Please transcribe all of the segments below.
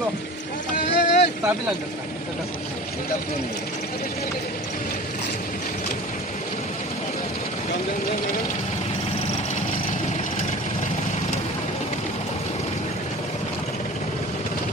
খুলো চাবি লাগবে।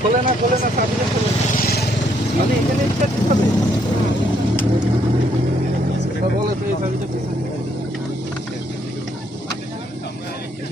খোলে না খোলে না চাবিটা খোলে। আমি এখানে ইচ্ছা হবে বলে তো এই চাবিটা পিছনে এখানে বেরো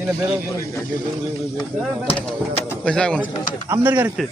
আপনার গাড়িতে?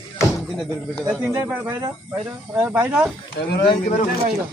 তিনটাই বাইরে বাইরে বাইরে বাইরে বাইরে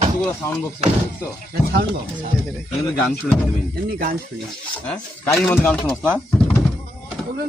কতগুলো সাউন্ড বক্স সাউন্ড বক্স এখানে গান শুনে এমনি গান শুনি। হ্যাঁ? গাড়ির মধ্যে গান শোনাস না?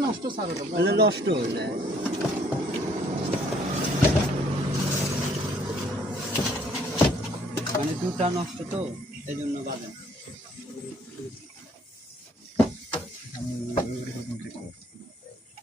নষ্ট নষ্ট হয়ে যায় মানে দুটা নষ্ট তো এই জন্য বাজে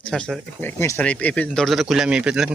স্যার স্যার এক মিনিট স্যার এই দরজাটা খুলে আমি এই পেতলেন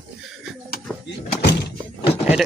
এটা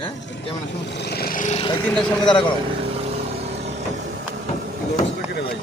হ্যাঁ? ক্যামেরা শুন এই তিনটার সামনে দাঁড়া করো। ভাই?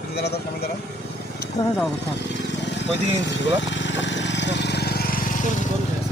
তিন দাঁড়া তার সামনে দাঁড়া। কই থেকে কিনছিস এগুলো?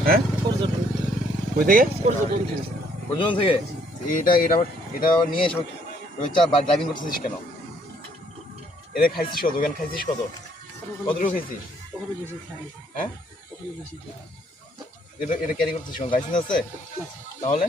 হ্যাঁ? কই থেকে? থেকে। এটা এটা এটা নিয়ে চা ড্রাইভিং করতেছিস কেন? এদের খাইছিস কত? কেন খাইছিস কত? কতটুকু খাইছিস? হ্যাঁ? এটা ক্যারি করতেছিস কেন লাইসেন্স আছে? তাহলে?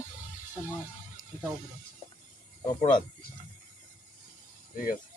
অপরাধ। ঠিক আছে।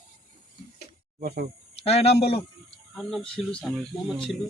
হ্যাঁ নাম বলো। আমার নাম শিলু স্যার মোহাম্মদ শিলু।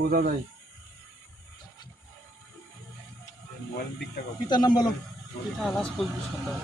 বোঝা যায়। পিতার নাম বলো। এটা আলাস ফজলু সরকার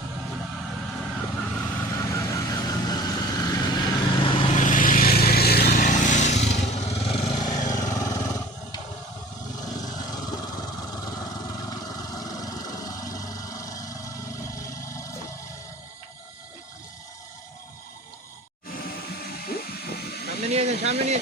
সামনে নিয়ে যান সামনে নিয়ে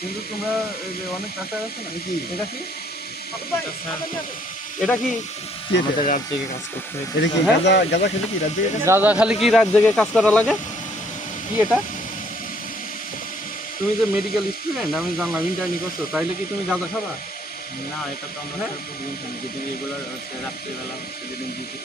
কিন্তু তোমরা অনেক আছে না? কি? এটা কি? এটা কি? গাঁজা গাঁজা খেলে কি রাত জেগে খালি কি রাত জেগে কাজ করা লাগে? কি এটা? তুমি যে মেডিকেল স্টুডেন্ট আমি জানলাম ইন্টারনি করছ তাইলে কি তুমি গাঁজা খাবা? না এটা তো আমরা খাই যেদিন রাত্রিবেলা ডিউটি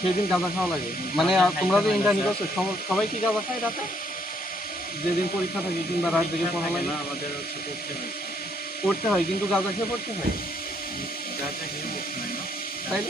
সেদিন। গাঁজা খাওয়া লাগে। মানে তোমরা যে ইন্টারনি করছ সবাই কি গাঁজা খায় রাতে? যেদিন পরীক্ষা থাকে কিংবা রাত থেকে পড়া লাগে। না আমাদের হচ্ছে পড়তে হয়। পড়তে হয় কিন্তু গাঁজা খেয়ে পড়তে হয়। যা খেয়ে পড়তে হয় না। তাই